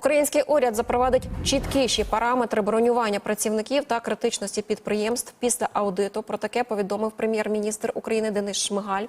Український уряд запровадить чіткіші параметри бронювання працівників та критичності підприємств після аудиту. Про таке повідомив прем'єр-міністр України Денис Шмигаль.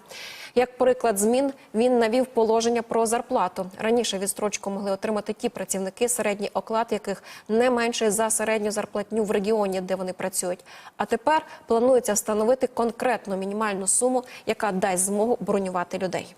Як приклад змін він навів положення про зарплату. Раніше відстрочку могли отримати ті працівники, середній оклад яких не менше за середню зарплатню в регіоні, де вони працюють. А тепер планується встановити конкретну мінімальну суму, яка дасть змогу бронювати людей.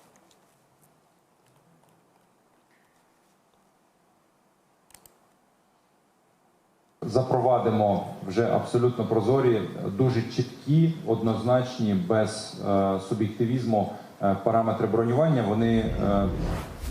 Запровадимо вже абсолютно прозорі, дуже чіткі, однозначні, без е, суб'єктивізму е, параметри бронювання. Вони е,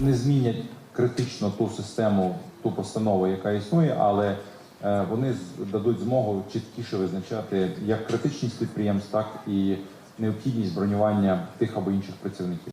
не змінять критично ту систему, ту постанову, яка існує, але е, вони дадуть змогу чіткіше визначати як критичність підприємств, так і необхідність бронювання тих або інших працівників.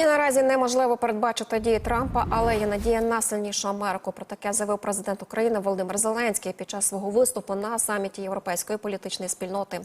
І наразі неможливо передбачити дії Трампа, але є надія на сильнішу Америку. Про таке заявив президент України Володимир Зеленський під час свого виступу на саміті європейської політичної спільноти.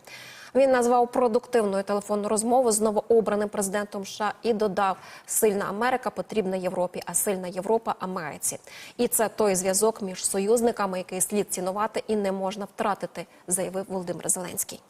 Він назвав продуктивною телефонну розмову з новообраним президентом США і додав: сильна Америка потрібна Європі, а сильна Європа Америці. І це той зв'язок між союзниками, який слід цінувати і не можна втратити, заявив Володимир Зеленський.